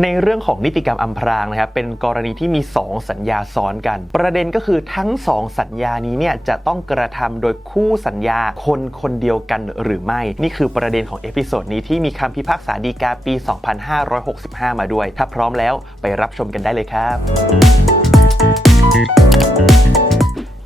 ในเรื่องของนิติกรรมอำพรางนะครับเป็นกรณีที่มี 2 สัญญาซ้อนกัน ประเด็นก็คือทั้ง 2 สัญญานี้เนี่ยจะต้องกระทำโดยคู่สัญญาคนคนเดียวกันหรือไม่ นี่คือประเด็นของเอพิโซดนี้ที่มีคำพิพากษาดีกาปี 2565 มาด้วย ถ้าพร้อมแล้วไปรับชมกันได้เลยครับ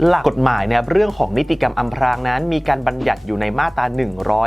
หลักกฎหมายนะครับเรื่องของนิติกรรมอำพรางนั้น มีการบัญญัติอยู่ในมาตรา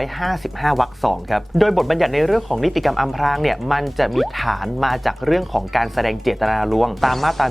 155 วรรคสองครับ โดยบทบัญญัติในเรื่องของนิติกรรมอำพรางเนี่ยมันจะมีฐานมาจากเรื่องของการแสดงเจตนาลวง ตามมาตรา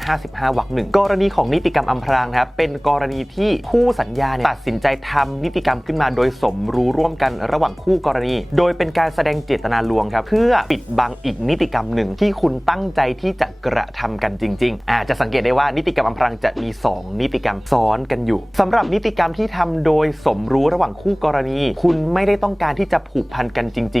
155 วรรคหนึ่งกรณีของนิติกรรมอำพรางนะครับเป็นกรณีที่คู่สัญญาเนี่ยตัดสินใจทำนิติกรรมขึ้นมา โดยสมรู้ร่วมกันระหว่างคู่กรณี โดยเป็นการแสดงเจตนาลวงครับเพื่อปิดบังอีกนิติกรรมหนึ่งที่คุณตั้งใจที่จะกระทำกันจริง ๆ อาจจะสังเกตได้ว่านิติกรรมอำพรางจะมี 2 นิติกรรมซ้อนกันอยู่สำหรับนิติกรรมที่ทำโดยสมรู้ระหว่างคู่กรณี คุณไม่ได้ต้องการที่จะผูกพันกันจริ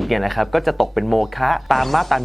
งๆเนี่ยนะครับก็จะตกเป็นโมฆะตามมาตรา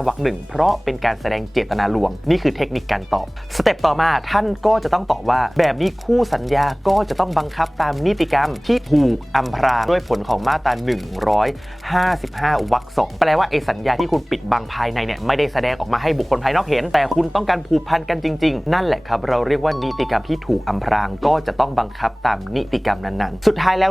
155วรรคหนึ่งเพราะเป็นการแสดงเจตนาลวง นี่คือเทคนิคการตอบ สเต็ปต่อมาท่านก็จะต้องตอบว่า แบบนี้คู่สัญญาก็จะต้องบังคับตามนิติกรรมที่ถูกอำพรางด้วยผลของมาตรา 155วรรคสองแปลว่าไอ้สัญญาที่คุณปิดบังภายในเนี่ยไม่ได้แสดงออกมาให้บุคคลภายนอกเห็น แต่คุณต้องการผูกพันกันจริง ๆ นั่นแหละครับ เราเรียกว่านิติกรรมที่ถูกอำพรางก็จะต้องบังคับตามนิติกรรมนั้นๆ สุดท้ายแล้ว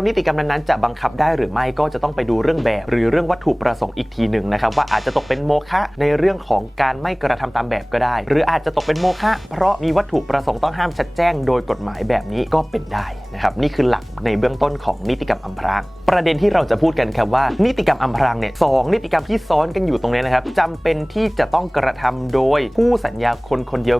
นิติกรรมนั้นๆจะบังคับได้หรือไม่ก็จะต้องไปดูเรื่องแบบ หรือเรื่องวัตถุประสงค์อีกทีหนึ่งนะครับว่าอาจจะตกเป็นโมฆะในเรื่องของการไม่กระทำตามแบบก็ได้ หรืออาจจะตกเป็นโมฆะเพราะมีวัตถุประสงค์ต้องห้ามชัดแจ้งโดยกฎหมายแบบนี้ก็เป็นได้นะครับนี่คือหลักในเบื้องต้นของนิติกรรมอำพราง ประเด็นที่เราจะพูดกันครับว่านิติกรรมอำพรางเนี่ยสองนิติกรรมที่ซ้อนกันอยู่ตรงนี้นะครับจำเป็นที่จะต้องกระทำโดยผู้สัญญาคนคนเดียว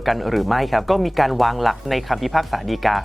กันหรือไม่ครับก็มีการวางหลักในคำพิพากษาฎีกา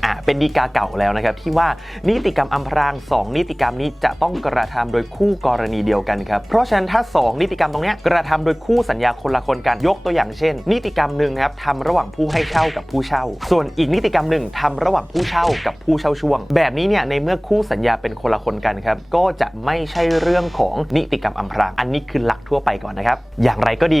อ่าเป็นดีกาเก่าแล้วนะครับที่ว่านิติกรรมอำพราง 2 นิติกรรมนี้จะต้องกระทำโดยคู่กรณีเดียวกันครับเพราะฉะนั้นถ้า 2 นิติกรรมตรงนี้กระทำโดยคู่สัญญาคนละคนกันยกตัวอย่างเช่น นิติกรรมหนึ่งครับทำระหว่างผู้ให้เช่ากับผู้เช่า ส่วนอีกนิติกรรมหนึ่งทำระหว่างผู้เช่ากับผู้เช่าช่วง แบบนี้เนี่ยในเมื่อคู่สัญญาเป็นคนละคนกันครับก็จะไม่ใช่เรื่องของนิติกรรมอำพราง อันนี้คือหลักทั่วไปก่อนนะครับอย่างไรก็ดี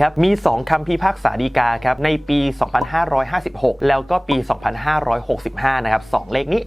ครับมี 2คำพิพากษาฎีกาครับในปี 2556 แล้วก็ปี 2565นะครับสเลขนี้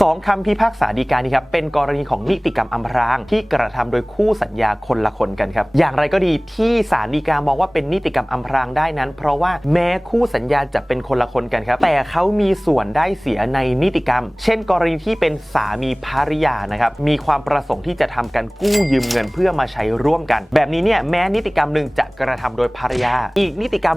สองคำพิพากษาฎีกานี้ครับเป็นกรณีของนิติกรรมอำพรางที่กระทำโดยคู่สัญญาคนละคนกันครับอย่างไรก็ดีที่ศาลฎีกามองว่าเป็นนิติกรรมอำพรางได้นั้น เพราะว่าแม้คู่สัญญาจะเป็นคนละคนกันครับแต่เขามีส่วนได้เสียในนิติกรรม เช่น กรณีที่เป็นสามีภรรยานะครับมีความประสงค์ที่จะทำการกู้ยืมเงินเพื่อมาใช้ร่วมกัน แบบนี้เนี่ยแม้นิติกรรมหนึ่งจะกระทำโดยภรรยา อีกนิติกรรม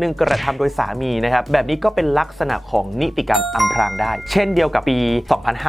หนึ่งกระทำโดยสามีนะครับแบบนี้ก็เป็นลักษณะของนิติกรรมอำพรางได้ เช่นเดียวกับปี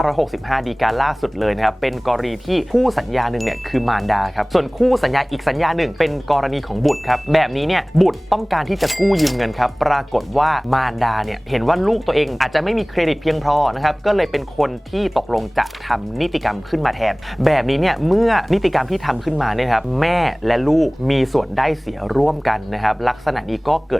2565 ดีการล่าสุดเลยนะครับ เป็นกรณีที่คู่สัญญาหนึ่งเนี่ยคือมารดาครับ ส่วนคู่สัญญาอีกสัญญาหนึ่งเป็นกรณีของบุตรครับ แบบนี้เนี่ยบุตรต้องการที่จะกู้ยืมเงินครับ ปรากฏว่ามารดาเนี่ยเห็นว่าลูกตัวเองอาจจะไม่มีเครดิตเพียงพอนะครับ ก็เลยเป็นคนที่ตกลงจะทำนิติกรรมขึ้นมาแทน แบบนี้เนี่ยเมื่อนิติกรรมที่ทำขึ้นมาเนี่ยครับแม่และลูกมีส่วนได้เสียร่วมกันนะครับ ลักษณะนี้ก็เกิ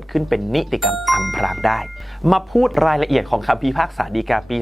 ดขึ้นเป็นนิติกรรมอำพรางได้ มาพูดรายละเอียดของคำพิพากษาฎีกาปี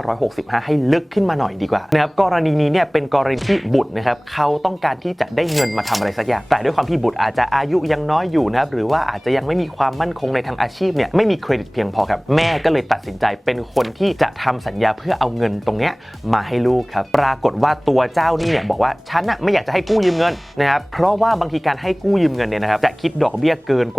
2565ให้ลึกขึ้นมาหน่อยดีกว่านะครับกรณีนี้เนี่ยเป็นกรณีที่บุตรนะครับเขาต้องการที่จะได้เงินมาทำอะไรสักอย่าง แต่ด้วยความที่บุตรอาจจะอายุยังน้อยอยู่นะครับหรือว่าอาจจะยังไม่มีความมั่นคงในทางอาชีพเนี่ยไม่มีเครดิตเพียงพอครับแม่ก็เลยตัดสินใจเป็นคนที่จะทำสัญญาเพื่อเอาเงินตรงเนี้ยมาให้ลูกครับปรากฏว่าตัวเจ้านี่เนี่ยบอกว่าฉันน่ะไม่อยากจะให้กู้ยืมเงินนะครับเพราะว่าบางทีการให้กู้ยืมเงินเนี่ยนะครับจะคิดดอกเบี้ยเกินก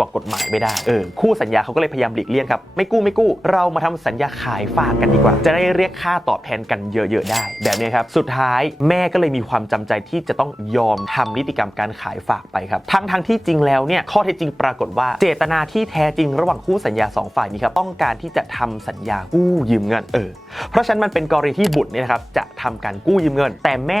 ว่ากฎหมายไม่ได้เออคู่สัญญาเขาก็เลยพยายามหลีกเลี่ยงครับไม่กู้ไม่กู้ เรามาทำสัญญาขายฝากกันดีกว่า จะได้เรียกค่าตอบแทนกันเยอะๆได้ แบบนี้ครับ สุดท้ายแม่ก็เลยมีความจำใจที่จะต้องยอมทำนิติกรรมการขายฝากไปครับ ทั้งทั้งที่จริงแล้วเนี่ยข้อเท็จจริงปรากฏว่าเจตนาที่แท้จริงระหว่างคู่สัญญาสองฝ่ายนี้ครับต้องการที่จะทำสัญญากู้ยืมเงินเออเพราะฉะนั้นมันเป็นกรณีที่บุตรเนี่ยนะครับจะทำการกู้ยืมเงิน แต่แม่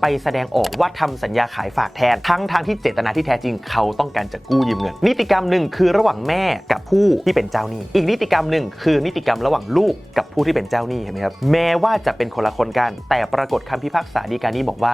ไปแสดงออกว่าทำสัญญาขายฝากแทน ทั้งทางที่เจตนาที่แท้จริงเขาต้องการจะกู้ยืมเงิน นิติกรรมหนึ่งคือระหว่างแม่กับผู้ที่เป็นเจ้าหนี้ อีกนิติกรรมหนึ่งคือนิติกรรมระหว่างลูกกับผู้ที่เป็นเจ้าหนี้เห็นไหมครับแม้ว่าจะเป็นคนละคนกัน แต่ปรากฏคำพิพากษาฎีกานี้บอกว่า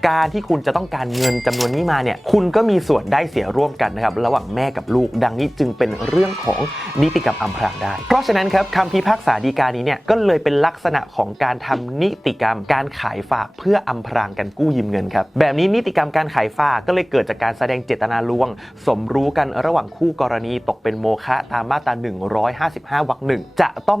การที่คุณจะต้องการเงินจำนวนนี้มาเนี่ยคุณก็มีส่วนได้เสียร่วมกันนะครับระหว่างแม่กับลูก ดังนี้จึงเป็นเรื่องของนิติกรรมอำพรางได้ เพราะฉะนั้นครับคำพิพากษาฎีกานี้เนี่ยก็เลยเป็นลักษณะของการทำนิติกรรม การขายฝากเพื่ออำพรางกันกู้ยืมเงินครับแบบนี้นิติกรรมการขายฝากก็เลยเกิดจากการแสดงเจตนาลวง สมรู้กันระหว่างคู่กรณีตกเป็นโมฆะตามมาตรา155วรรคหนึ่งจะต้อง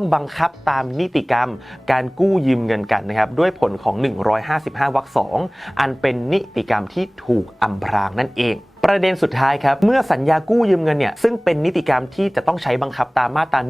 บังคับตามนิติกรรม การกู้ยืมเงินกันนะครับด้วยผลของ 155วรรค2องอันเป็นนิติกรรมที่ถูกอำพรางนั่นเอง ประเด็นสุดท้ายครับ เมื่อสัญญากู้ยืมเงินเนี่ยซึ่งเป็นนิติกรรมที่จะต้องใช้บังคับตามมาตรา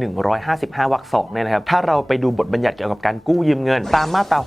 155 วรรค2เนี่ยนะครับ ถ้าเราไปดูบทบัญญัติเกี่ยวกับการกู้ยืมเงิน ตามมาตรา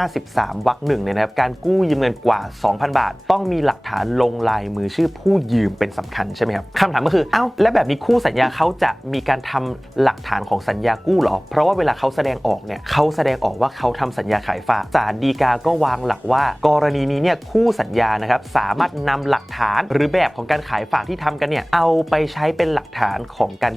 653 วรรคหนึ่งเนี่ยนะครับ การกู้ยืมเงินกว่า 2,000 บาท ต้องมีหลักฐานลงลายมือชื่อผู้ยืมเป็นสำคัญใช่ไหมครับคำถามก็คือ เอ้า แล้วแบบนี้คู่สัญญาเขาจะมีการทำหลักฐานของสัญญากู้หรอ เพราะว่าเวลาเขาแสดงออกเนี่ยเขาแสดงออกว่าเขาทำสัญญาขายฝากศาลฎีกาก็วางหลักว่า กรณีนี้เนี่ยคู่สัญญานะครับสามารถนำหลักฐานหรืรือแบบของการขายฝากที่ทำกันเนี่ยเอาไปใช้เป็นหลักฐานของการ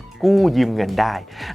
กู้ยืมเงินได้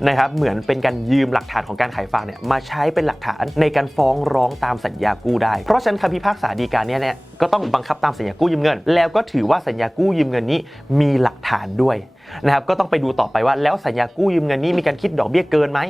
นะครับเหมือนเป็นการยืมหลักฐานของการขายฝากเนี่ยมาใช้เป็นหลักฐานในการฟ้องร้องตามสัญญากู้ได้ เพราะฉะนั้นคำพิพากษาฎีกาเนี่ยเนี่ยก็ต้องบังคับตามสัญญากู้ยืมเงิน แล้วก็ถือว่าสัญญากู้ยืมเงินนี้มีหลักฐานด้วยนะครับก็ต้องไปดูต่อไปว่าแล้วสัญญากู้ยืมเงินนี้มีการคิดดอกเบี้ยเกินไหม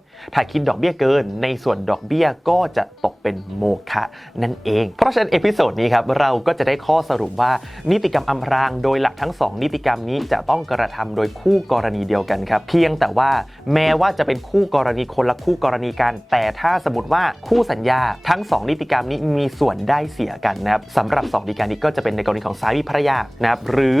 ถ้าคิดดอกเบี้ยเกินในส่วนดอกเบี้ยก็จะตกเป็นโมฆะนั่นเอง เพราะฉะนั้นเอพิโซดนี้ครับเราก็จะได้ข้อสรุปว่านิติกรรมอำพรางโดยหลักทั้ง 2 นิติกรรมนี้จะต้องกระทำโดยคู่กรณีเดียวกันครับ เพียงแต่ว่าแม้ว่าจะเป็นคู่กรณีคนละคู่กรณีกัน แต่ถ้าสมมติว่าคู่สัญญาทั้ง 2 นิติกรรมนี้มีส่วนได้เสียกันนะครับสำหรับ2นิติกรรมนี้ก็จะเป็นในกรณีของสามีภรรยานะครับหรือ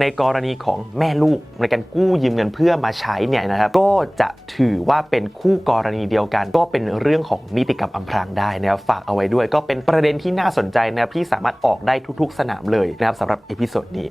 ในกรณีของแม่ลูกในการกู้ยืมเงินเพื่อมาใช้เนี่ยนะครับก็จะถือว่าเป็นคู่กรณีเดียวกัน ก็เป็นเรื่องของนิติกรรมอำพรางได้นะครับฝากเอาไว้ด้วย ก็เป็นประเด็นที่น่าสนใจนะครับที่สามารถออกได้ทุกๆ สนามเลยนะครับสำหรับเอพิโซดนี้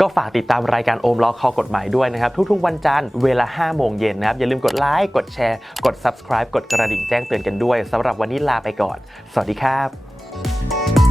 ก็ฝากติดตามรายการโอมล้อคอกฎหมายด้วยนะครับ ทุกๆ วันจันทร์เวลา 5 โมงเย็นนะครับ อย่าลืมกดไลค์กดแชร์ กด subscribe กดกระดิ่งแจ้งเตือนกันด้วยสำหรับวันนี้ลาไปก่อน สวัสดีครับ